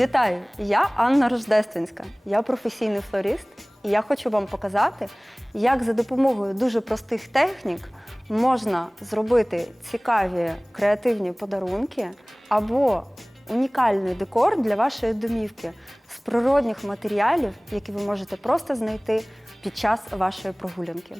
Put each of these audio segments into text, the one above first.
Вітаю! Я Анна Рождественська. Я професійний флорист, і я хочу вам показати, як за допомогою дуже простих технік можна зробити цікаві креативні подарунки або унікальний декор для вашої домівки з природних матеріалів, які ви можете просто знайти під час вашої прогулянки.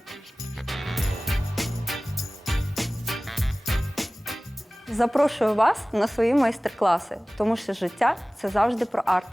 Запрошую вас на свої майстер-класи, тому що життя це завжди про арт.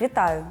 Вітаю!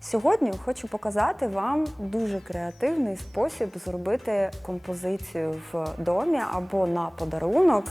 Сьогодні хочу показати вам дуже креативний спосіб зробити композицію в домі або на подарунок,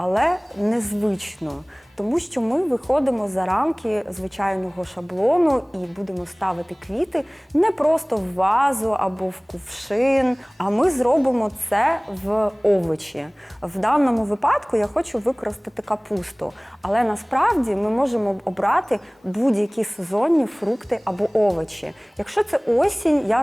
але незвично, тому що ми виходимо за рамки звичайного шаблону і будемо ставити квіти не просто в вазу або в кувшин, а ми зробимо це в овочі. В даному випадку я хочу використати капусту, але насправді ми можемо обрати будь-які сезонні фрукти або овочі. Якщо це осінь, я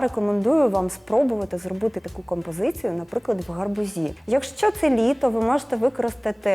рекомендую вам спробувати зробити таку композицію, наприклад, в гарбузі. Якщо це літо, ви можете використати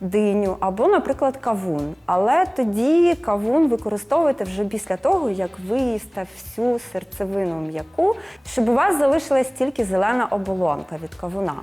диню або, наприклад, кавун. Але тоді кавун використовуйте вже після того, як виїсте всю серцевину м'яку, щоб у вас залишилась тільки зелена оболонка від кавуна.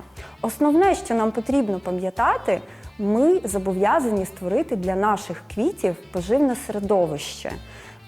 Основне, що нам потрібно пам'ятати, ми зобов'язані створити для наших квітів поживне середовище.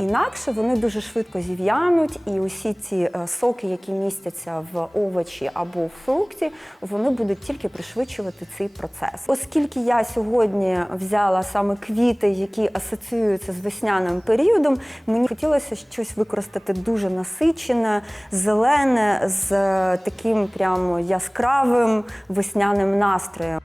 Інакше вони дуже швидко зів'януть, і усі ці е, соки, які містяться в овочі або в фрукті, вони будуть тільки пришвидшувати цей процес. Оскільки я сьогодні взяла саме квіти, які асоціюються з весняним періодом, мені хотілося щось використати дуже насичене, зелене, з е, таким прямо яскравим весняним настроєм.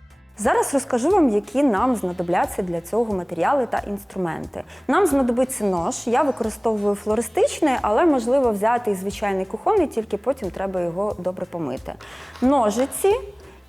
Зараз розкажу вам, які нам знадобляться для цього матеріали та інструменти. Нам знадобиться нож. Я використовую флористичний, але можливо взяти і звичайний кухонний, тільки потім треба його добре помити. Ножиці.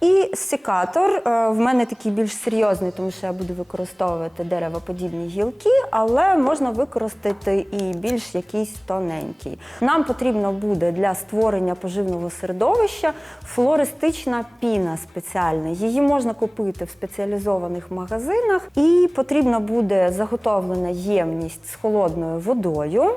І секатор Е, в мене такий більш серйозний, тому що я буду використовувати деревоподібні гілки, але можна використати і більш якийсь тоненький. Нам потрібно буде для створення поживного середовища флористична піна спеціальна. Її можна купити в спеціалізованих магазинах, і потрібна буде заготовлена ємність з холодною водою.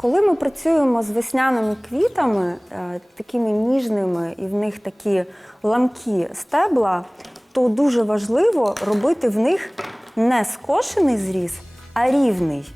Коли ми працюємо з весняними квітами, е, такими ніжними, і в них такі ламкі стебла, то дуже важливо робити в них не скошений зріз, а рівний.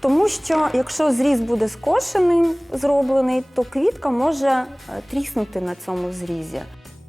Тому що якщо зріз буде скошеним зроблений, то квітка може е, тріснути на цьому зрізі.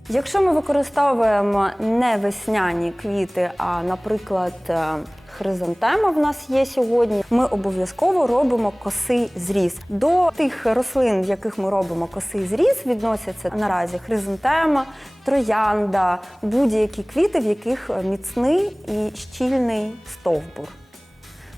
Якщо ми використовуємо не весняні квіти, а, наприклад, е, хризантема в нас є сьогодні, ми обов'язково робимо косий зріз. До тих рослин, в яких ми робимо косий зріз, відносяться наразі хризантема, троянда, будь-які квіти, в яких міцний і щільний стовбур.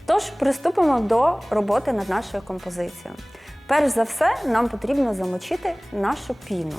Тож приступимо до роботи над нашою композицією. Перш за все, нам потрібно замочити нашу піну.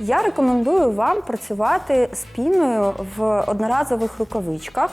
Я рекомендую вам працювати з піною в одноразових рукавичках,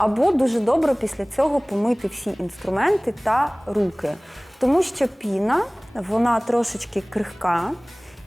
або дуже добре після цього помити всі інструменти та руки. Тому що піна вона трошечки крихка,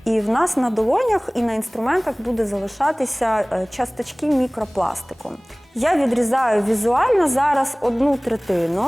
і в нас на долонях і на інструментах буде залишатися е, часточки мікропластику. Я відрізаю візуально зараз одну третину.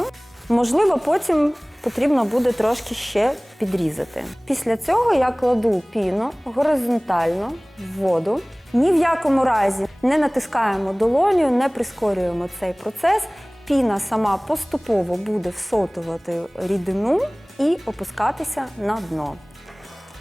Можливо, потім потрібно буде трошки ще підрізати. Після цього я кладу піну горизонтально в воду. Ні в якому разі не натискаємо долоню, не прискорюємо цей процес. Піна сама поступово буде всотувати рідину і опускатися на дно.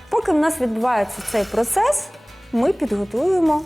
Поки в нас відбувається цей процес, ми підготуємо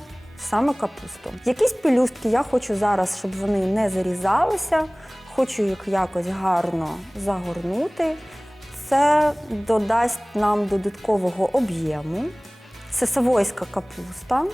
саме капусту. Якісь пелюстки я хочу зараз, щоб вони не зарізалися, хочу їх якось гарно загорнути. Це додасть нам додаткового об'єму. Це савойська капуста.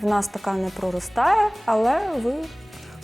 В нас така не проростає, але ви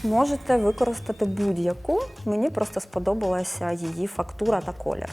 можете використати будь-яку. Мені просто сподобалася її фактура та колір.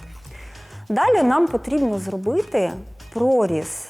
Далі нам потрібно зробити проріз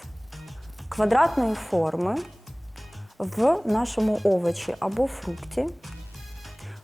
квадратної форми в нашому овочі або фрукті.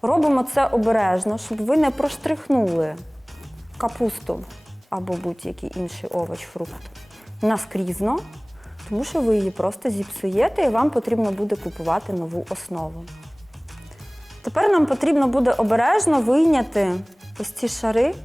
Робимо це обережно, щоб ви не проштрихнули капусту або будь-який інший овоч, фрукт наскрізно, тому що ви її просто зіпсуєте і вам потрібно буде купувати нову основу. Тепер нам потрібно буде обережно вийняти ось ці шари,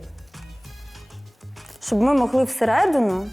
щоб ми могли всередину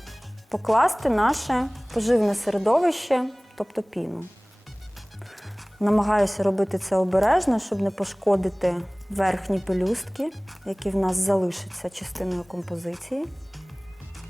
покласти наше поживне середовище, тобто піну. Намагаюся робити це обережно, щоб не пошкодити верхні пелюстки, які в нас залишаться частиною композиції.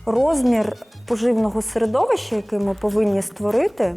Розмір поживного середовища, який ми повинні створити,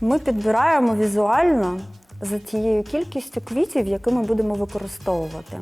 ми підбираємо візуально за тією кількістю квітів, які ми будемо використовувати.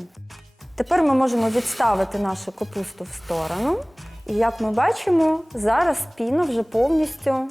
Тепер ми можемо відставити нашу капусту в сторону. І як ми бачимо, зараз піна вже повністю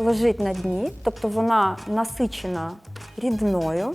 лежить на дні, тобто вона насичена рідною,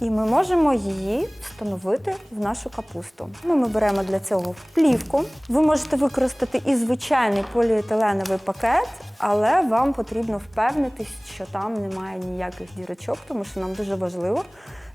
і ми можемо її встановити в нашу капусту. Ну, ми беремо для цього плівку. Ви можете використати і звичайний поліетиленовий пакет, але вам потрібно впевнитись, що там немає ніяких дірочок, тому що нам дуже важливо,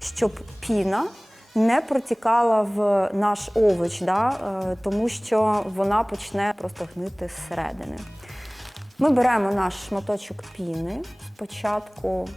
щоб піна не протікала в наш овоч, да, е, тому що вона почне просто гнити зсередини. Ми беремо наш шматочок піни. Спочатку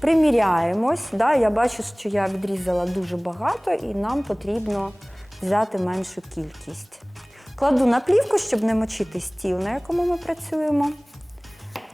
приміряємось. Да, я бачу, що я відрізала дуже багато, і нам потрібно взяти меншу кількість. Кладу на плівку, щоб не мочити стіл, на якому ми працюємо.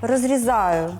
Розрізаю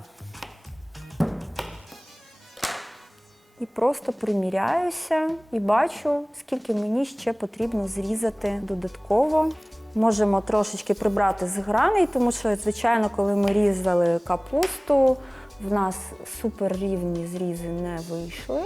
і просто приміряюся і бачу, скільки мені ще потрібно зрізати додатково. Можемо трошечки прибрати з граней, тому що, звичайно, коли ми різали капусту, в нас суперрівні зрізи не вийшли,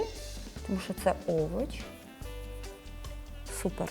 тому що це овоч. Супер.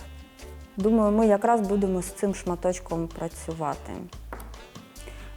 Думаю, ми якраз будемо з цим шматочком працювати.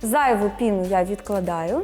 Зайву піну я відкладаю.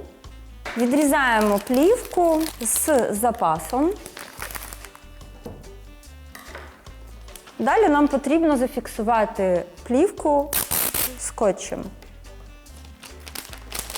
Відрізаємо плівку з запасом. Далі нам потрібно зафіксувати плівку скотчем.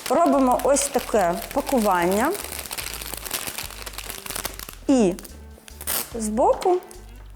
Робимо ось таке пакування і збоку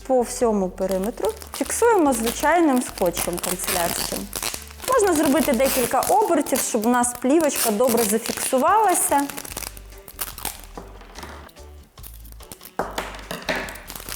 по всьому периметру фіксуємо звичайним скотчем канцелярським. Можна зробити декілька обертів, щоб у нас плівочка добре зафіксувалася.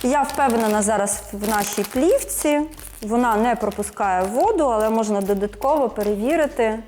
Я впевнена зараз в нашій плівці. Вона не пропускає воду, але можна додатково перевірити.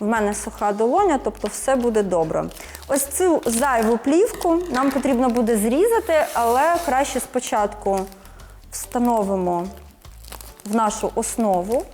В мене суха долоня, тобто все буде добре. Ось цю зайву плівку нам потрібно буде зрізати, але краще спочатку встановимо в нашу основу.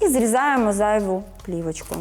І зрізаємо зайву плівочку.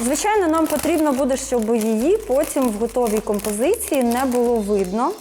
Звичайно, нам потрібно буде, щоб її потім в готовій композиції не було видно.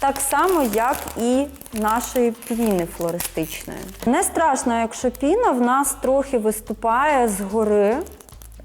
Так само, як і нашої піни флористичної. Не страшно, якщо піна в нас трохи виступає згори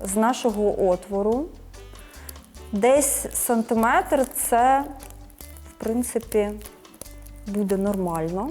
з нашого отвору. Десь сантиметр це, в принципі, буде нормально.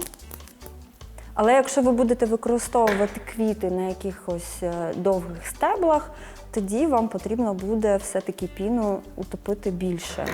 Але якщо ви будете використовувати квіти на якихось е, довгих стеблах, тоді вам потрібно буде все-таки піну утопити більше,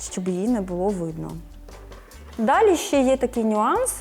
щоб її не було видно. Далі ще є такий нюанс,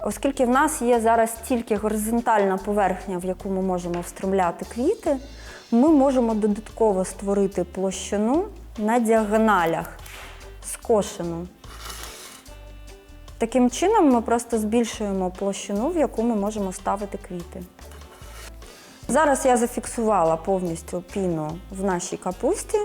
оскільки в нас є зараз тільки горизонтальна поверхня, в яку ми можемо встромляти квіти, ми можемо додатково створити площину на діагоналях, скошену. Таким чином ми просто збільшуємо площину, в яку ми можемо ставити квіти. Зараз я зафіксувала повністю піну в нашій капусті.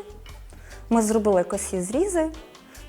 Ми зробили косі зрізи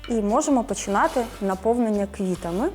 і можемо починати наповнення квітами.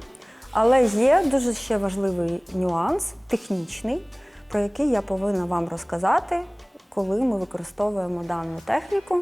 Але є дуже ще важливий нюанс, технічний, про який я повинна вам розказати, коли ми використовуємо дану техніку.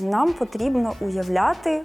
Нам потрібно уявляти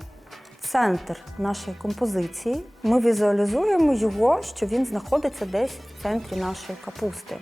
центр нашої композиції. Ми візуалізуємо його, що він знаходиться десь в центрі нашої капусти.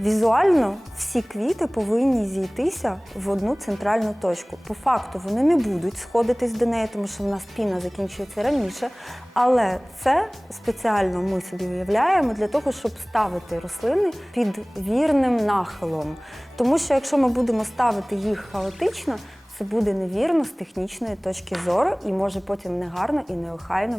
Візуально всі квіти повинні зійтися в одну центральну точку. По факту вони не будуть сходитись до неї, тому що в нас піна закінчується раніше. Але це спеціально ми собі уявляємо для того, щоб ставити рослини під вірним нахилом. Тому що якщо ми будемо ставити їх хаотично, це буде невірно з технічної точки зору і може потім негарно і неохайно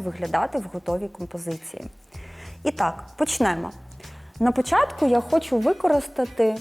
виглядати в готовій композиції. І так, почнемо. На початку я хочу використати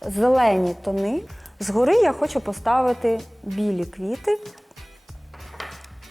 зелені тони. Згори я хочу поставити білі квіти.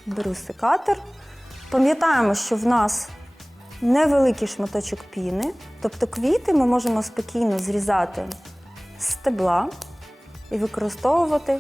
Беру секатор. Пам'ятаємо, що в нас невеликий шматочок піни, тобто квіти ми можемо спокійно зрізати з стебла і використовувати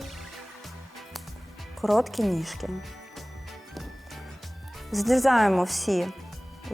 короткі ніжки. Зрізаємо всі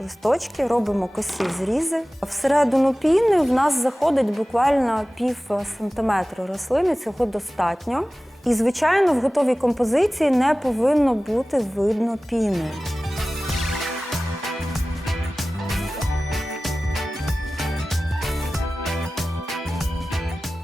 листочки, робимо косі зрізи. Всередину піни в нас заходить буквально пів сантиметра рослини, цього достатньо. І, звичайно, в готовій композиції не повинно бути видно піни.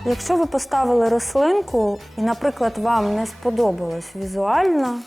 Якщо ви поставили рослинку і, наприклад, вам не сподобалось візуально,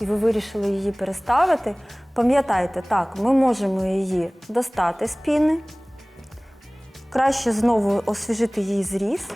і ви вирішили її переставити, пам'ятайте, так, ми можемо її достати з піни, краще знову освіжити її зріз,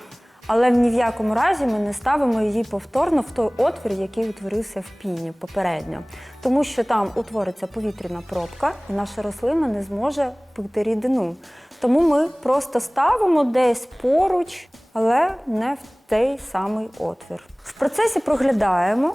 але ні в якому разі ми не ставимо її повторно в той отвір, який утворився в піні попередньо. Тому що там утвориться повітряна пробка, і наша рослина не зможе пити рідину. Тому ми просто ставимо десь поруч, але не в той самий отвір. В процесі проглядаємо,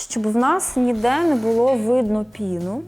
щоб в нас ніде не було видно піну.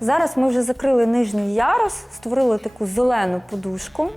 Зараз ми вже закрили нижній ярус, створили таку зелену подушку.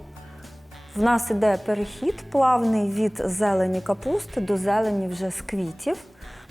В нас іде перехід плавний від зелені капусти до зелені вже з квітів.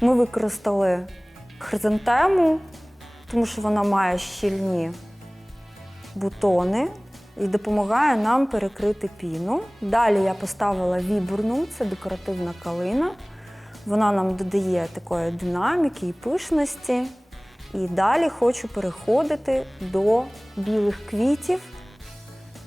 Ми використали хризантему, тому що вона має щільні бутони і допомагає нам перекрити піну. Далі я поставила вібурну, це декоративна калина. Вона нам додає такої динаміки і пишності. І далі хочу переходити до білих квітів,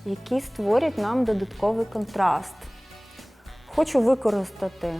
які створять нам додатковий контраст. Хочу використати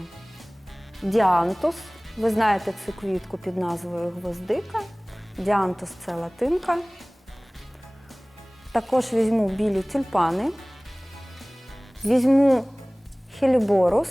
діантус. Ви знаєте цю квітку під назвою гвоздика. Діантус це латинка. Також візьму білі тюльпани, візьму хеліборус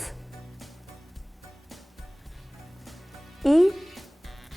і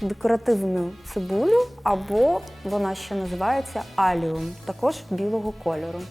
декоративну цибулю, або вона ще називається аліум, також білого кольору.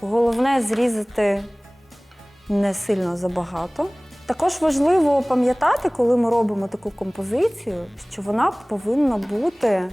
Головне зрізати не сильно забагато. Також важливо пам'ятати, коли ми робимо таку композицію, що вона повинна бути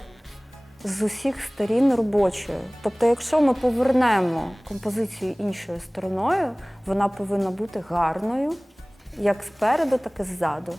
з усіх сторін робочою. Тобто, якщо ми повернемо композицію іншою стороною, вона повинна бути гарною, як спереду, так і ззаду.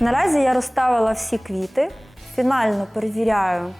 Наразі я розставила всі квіти. Фінально перевіряю,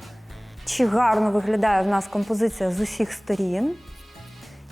чи гарно виглядає в нас композиція з усіх сторін,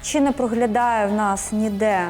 чи не проглядає в нас ніде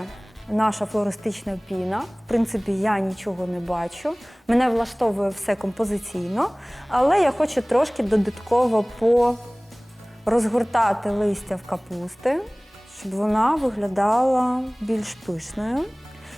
наша флористична піна. В принципі, я нічого не бачу. Мене влаштовує все композиційно, але я хочу трошки додатково порозгортати листя в капусти, щоб вона виглядала більш пишною.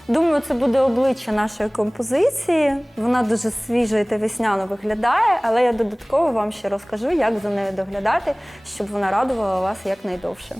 Думаю, це буде обличчя нашої композиції. Вона дуже свіжа та весняно виглядає, але я додатково вам ще розкажу, як за нею доглядати, щоб вона радувала вас якнайдовше.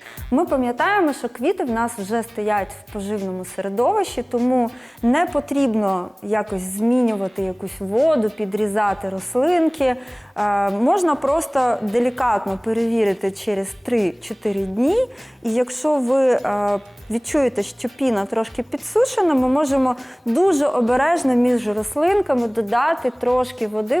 Ми пам'ятаємо, що квіти в нас вже стоять в поживному середовищі, тому не потрібно якось змінювати якусь воду, підрізати рослинки. Е, можна просто делікатно перевірити через 3-4 дні. І якщо ви е, відчуєте, що піна трошки підсушена, ми можемо дуже обережно між рослинками додати трошки води,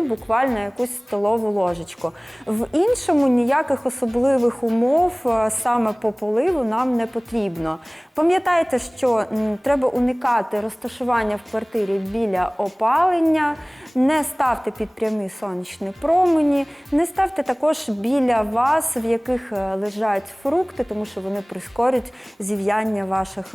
буквально якусь столову ложечку. В іншому ніяких особливих умов е, саме по поливу нам не потрібно. Пам'ятайте, що треба уникати розташування в квартирі біля опалення. Не ставте під прямі сонячні промені, не ставте також біля вас, в яких е, лежать фрукти, тому що вони прискорять зів'яння ваших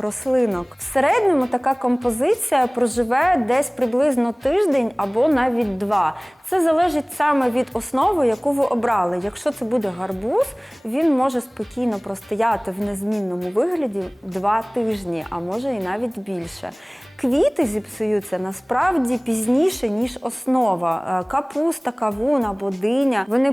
рослинок. В середньому така композиція проживе десь приблизно тиждень або навіть два. Це залежить саме від основи, яку ви обрали. Якщо це буде гарбуз, він може спокійно простояти в незмінному вигляді два тижні, а може і навіть більше. Квіти зіпсуються насправді пізніше, ніж основа. Е, Капуста, кавун або диня. Вони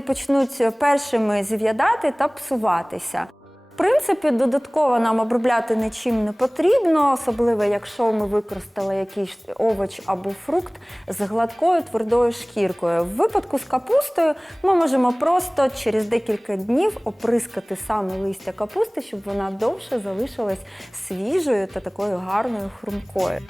почнуть першими зів'ядати та псуватися. Принципі, додатково нам обробляти нічим не потрібно, особливо якщо ми використали якийсь овоч або фрукт з гладкою твердою шкіркою. В випадку з капустою ми можемо просто через декілька днів оприскати саме листя капусти, щоб вона довше залишилась свіжою та такою гарною хрумкою.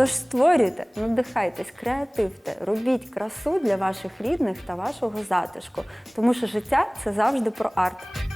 Тож створюйте, надихайтесь, креативте, робіть красу для ваших рідних та вашого затишку, тому що життя це завжди про арт.